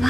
んわ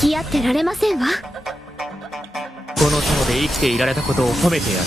付き合ってられませんわ。きていられたことを褒めてやる。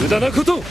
無駄なこと。は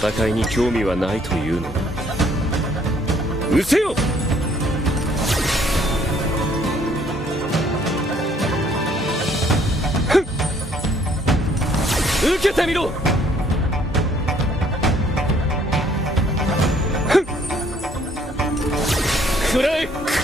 っ。戦いに興味はないというのだ。うせよ。ふん受けてみろ。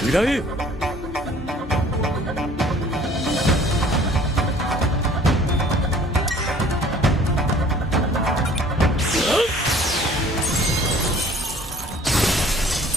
食らえ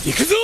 行くぞ！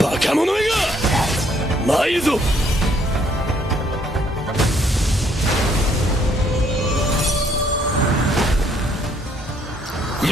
バカ者めが参るぞ！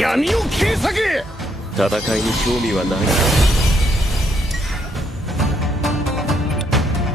闇を切り裂け戦いに興味はない。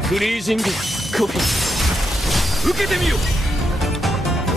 フリージング。コピー。受けてみよ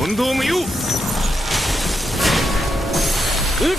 問答無用。受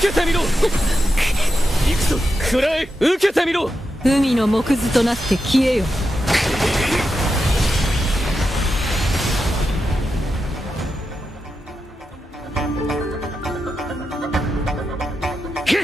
けてみろ。行くぞ。食らえ受けてみろ。海の木図となって消えよ来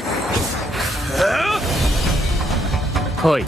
い。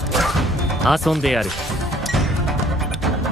遊んでやる。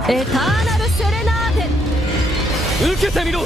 エターナルセレナーテ受けてみろ。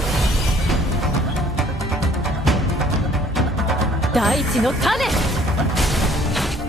大地の種。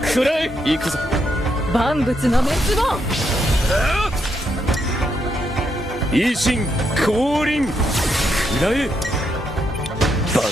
食らえ。行くぞ。万物の滅亡。維新降臨。食らえ。バカ。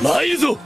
め参るぞ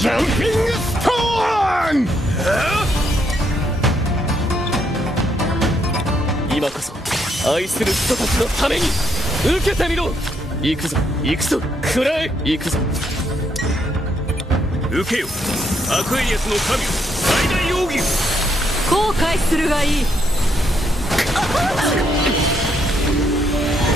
ジャンピングストーン今こそ愛する人たちのために受けてみろ。行くぞ。行くぞ。食らえ行くぞ。受けよ。アクエリアスの神最大容疑後悔するがいい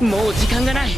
もう時間がない。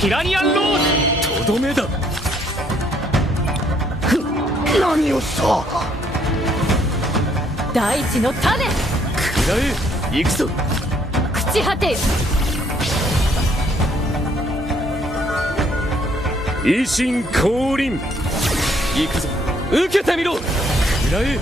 ティラニアンローとどめだ。何をした大地の種。食らえ。行くぞ。朽ち果てよ。維新降臨。行くぞ。受けてみろ。食らえ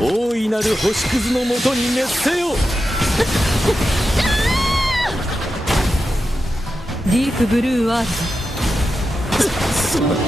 大いなる星屑のもとに熱せよ。ディープブルーワールそんな食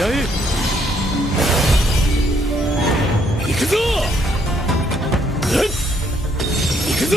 らえ。行くぞ。うん行くぞ。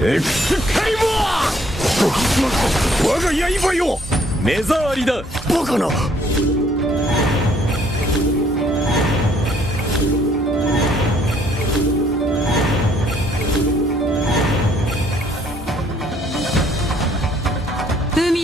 エクスカリバー我が刃よ。目障りだ。バカな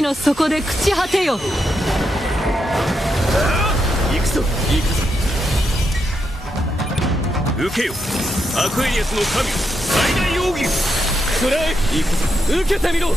の底で朽ち果てよ。行くぞ行くぞ。受けよ。アクエリアスの神最大容疑食らえ。行くぞ受けてみろ。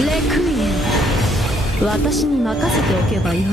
レクイエン私に任せておけばよい。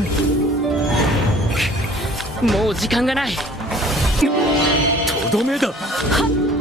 もう時間がない。とどめだ。は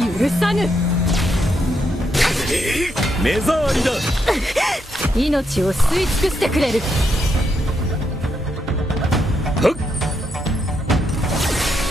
許さぬ。目障りだ。命を吸い尽くしてくれる。はっ。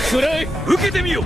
食らえ受けてみよ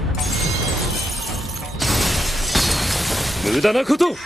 無駄なこと。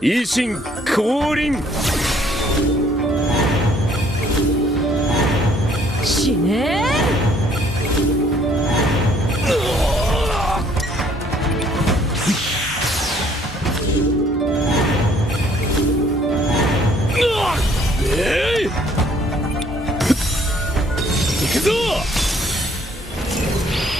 維新降臨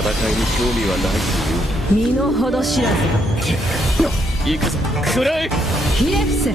戦いに興味はない身の程知らず行くぞ。食らえひれ伏せ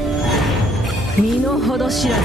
身の程知らず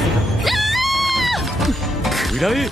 食らえ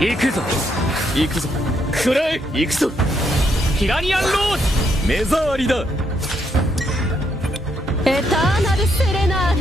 行くぞ。行くぞ。食らえ行くぞ。ヒラニアンローズ目障りだエターナルセレナー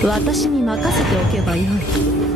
デ私に任せておけばよい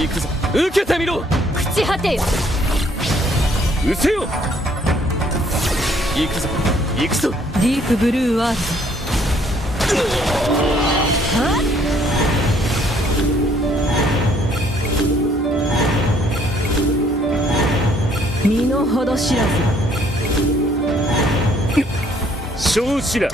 行くぞ。受けてみろ。朽ち果てよ。失せよ。行くぞ。行くぞ。ディープブルーワールド。身の程知らず。少子ら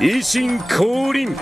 維新降臨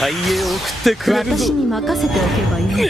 視界へ送ってくれるぞ。私に任せておけばよい助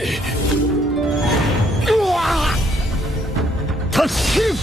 ける。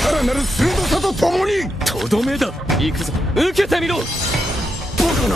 さらなる鋭さとともに。とどめだ。行くぞ。受けてみろ。バカな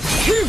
助ける。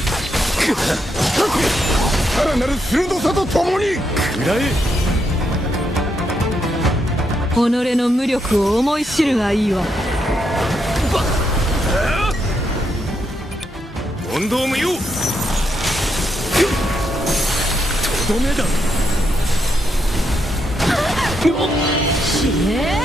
さらなる鋭さとともに。食らえ。己の無力を思い知るがいいわ問答無用。とどめだ。死ね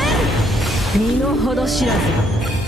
身の程知らず。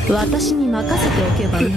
が私に任せておけばよい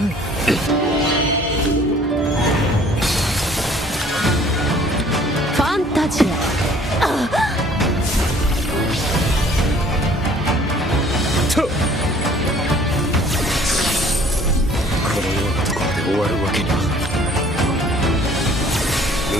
終わるわけには。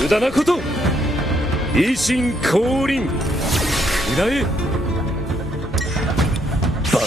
無駄なこと。維新降臨。食らえバカ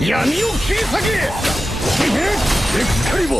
め。闇を切り裂け。エクスカリバー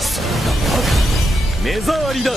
そんなバカ目障りだ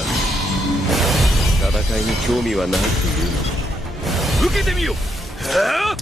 戦いに興味はないというのに受けてみよは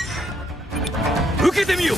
あ受けてみよ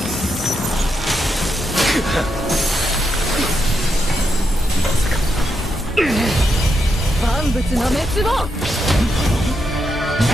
万物の滅亡。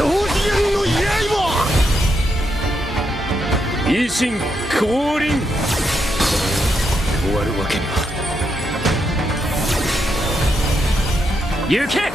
表示園の刃維新降臨。終わるわけには。行け。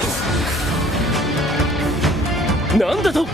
なんだと？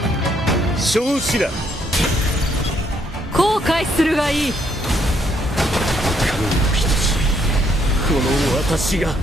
少子ら後悔するがいい。この私が。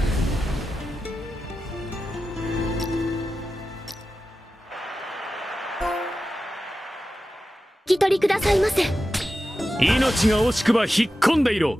お引き取りくださいませ。命が惜しくば引っ込んでいろ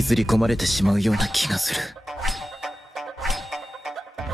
引きずり込まれてしまうような気がする。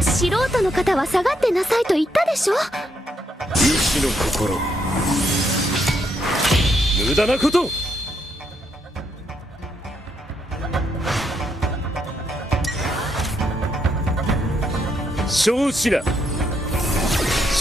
素人の方は下がってなさいと言ったでしょ？意志の心。無駄なこと。少子ら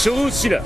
少子ら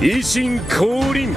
維新降臨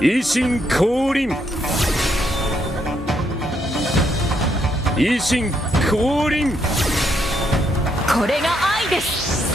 維新降臨維新降臨これが愛です。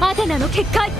アテナの結界。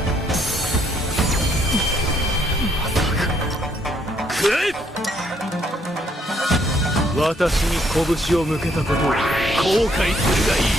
私に拳を向けたことを後悔するがいい。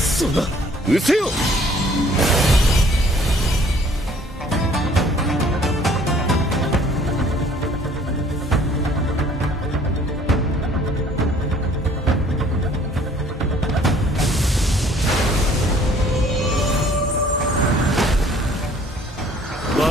そそんな。うせよ。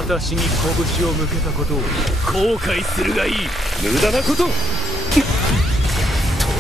私に拳を向けたことを後悔するがいい。無駄なこと。と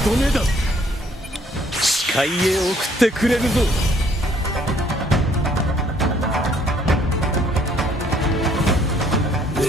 どめだ。視界へ送ってくれるぞ。えい。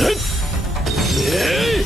えい。えい。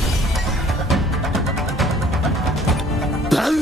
バウン。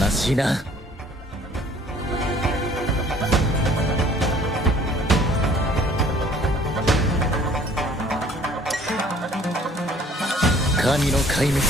悲しいな滅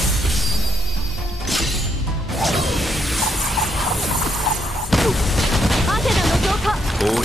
氷の地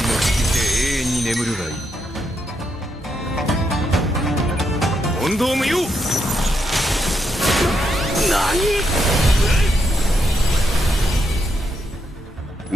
で永遠に眠るがいい。問答無用何？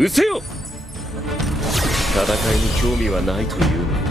うせよ。戦いに興味はないというのに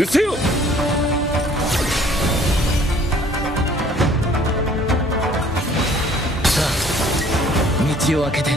うせよさあ道を開けて。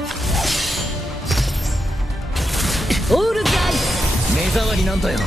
オールズアイ目障りなんだよ。く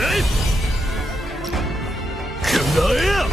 らえくらえや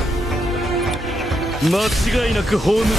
間違いなく葬ってやる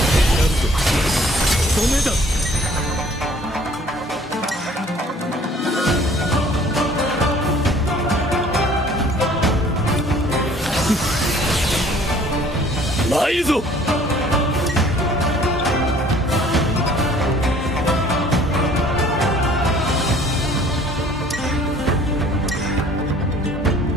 ぞ。とどめだ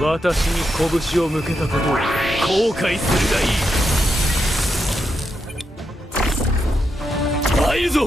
私に拳を向けたことを後悔するがいい。参るぞ。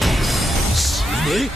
死ね。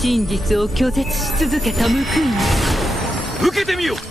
真実を拒絶し続けた報いに受けてみよバ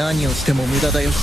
何をしても無駄だよ。愚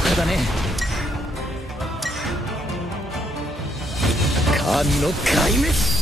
かだね。神の壊滅。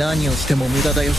何をしても無駄だよ。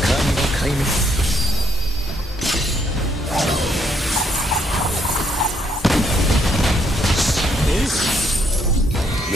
神の壊滅。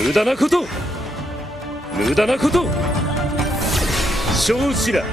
無駄なこと。無駄なこと。少子ら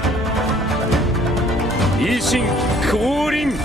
維新降臨。く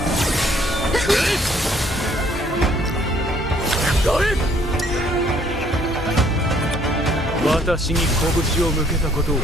らえ私に拳を向けたことを後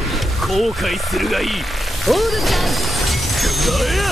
悔するがいい。オールちくらえや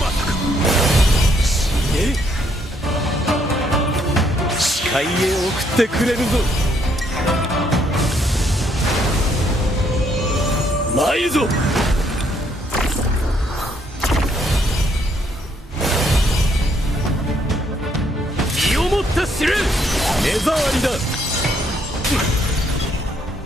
まさか。死ね。視界へ送ってくれるぞ。参るぞ目障りだ。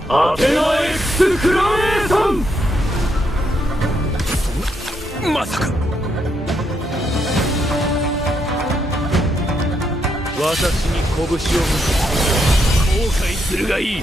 アテナ X クラネーション。まさか。私に拳を向け後悔するがいい。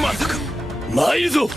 まさか。参るぞ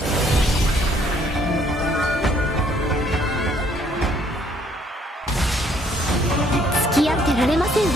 せんわ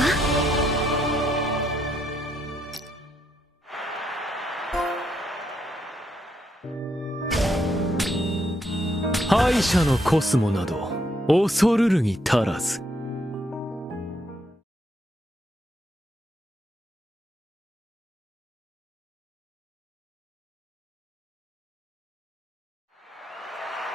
敗者のコスモなど恐るるに足らず。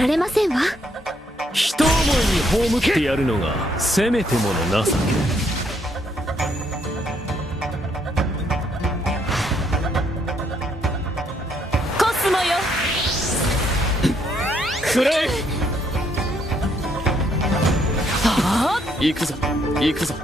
られませんわ。一思いに葬ってやるのがせめてもの情け。コスモよ。くらえ行くぞ行くぞ。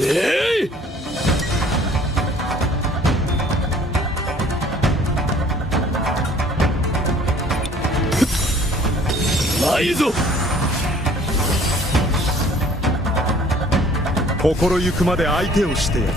えい参るぞ。心ゆくまで相手をしてやる。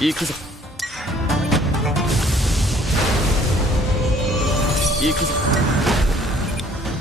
行くぞ。行くぞ。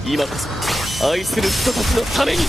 今こそ愛する人たちのために。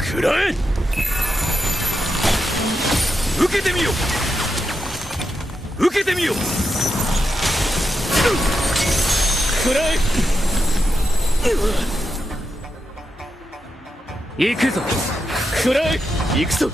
食らえ！受けてみよ！受けてみよ！食らえ！行くぞ！食らえ！行くぞ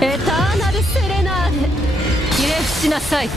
エターナルセレナーデ。ひれ伏しなさい。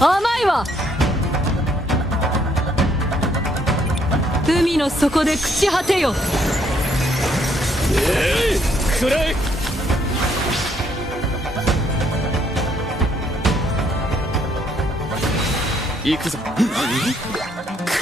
甘いわ。海の底で朽ち果てよ。えい食らえ行くぞ。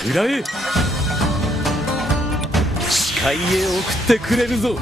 食らえ視界へ送ってくれるぞ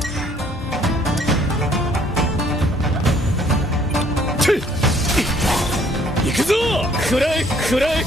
くぞ食らえ食らえ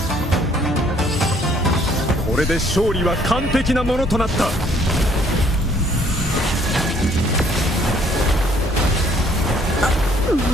これで勝利は完璧なものとなった。ま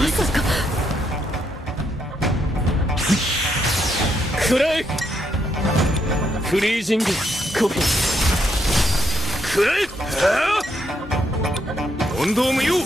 さか。食らえフリージング。コピー食らえああ。問答無用。行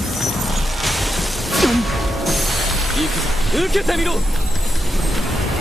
くぞ受けてみろ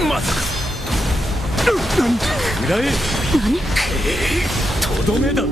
まさか食らえ何とどめだ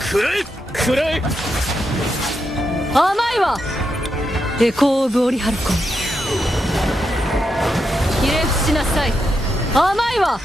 食らえ食らえ甘いわエコー・オブ・オリハルコンひれ伏しなさい甘いわ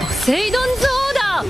ポセイドンズ・オーダー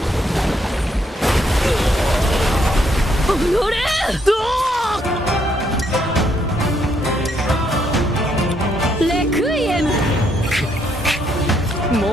おのれレ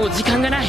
う時間がない。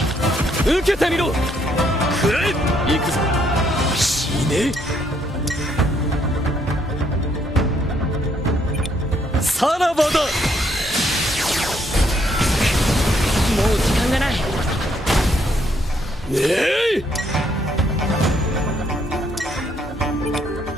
受けてみろ。くらえ行くぞ。死ね。さらばだ。もう時間がない。え。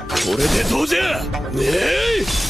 これでどうじゃ。ねえ。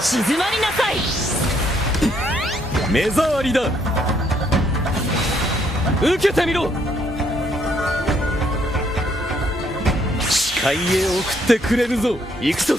静まりなさい。目障りだ。受けてみろ。視界へ送ってくれるぞ。行くぞ。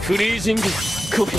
フリージング。コフィ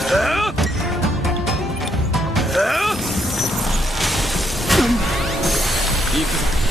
行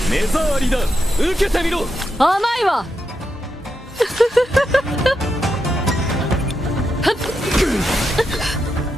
目障りだ。受けてみろ。甘いわ。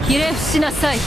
ひれ伏しなさい。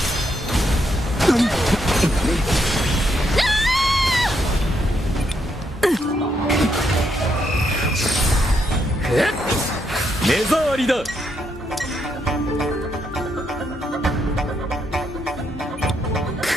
目障りだ。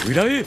くらえ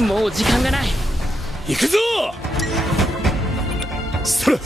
もう時間がない。行くぞ！そら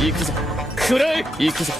行くぞ。くらえ行くぞ。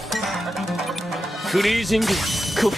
フリージング。コフ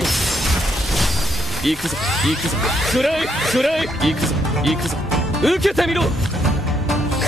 ィ行くぞ。行くぞ。くらえくらえ行くぞ。行くぞ。受けてみろ。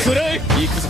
くらえ行くぞ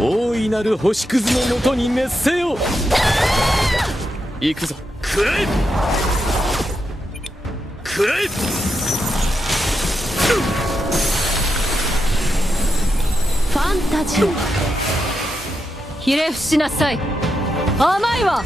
大いなる星屑のもとに滅せよ。行くぞ。くらえくらえファンタジー。ひれ伏しなさい。甘いわ。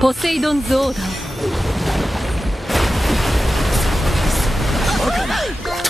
ポセイドンズオーダ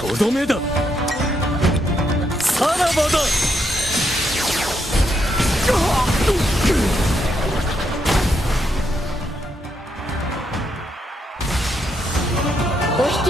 ー。とどめだ。さらばだ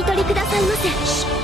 取りくださいませ。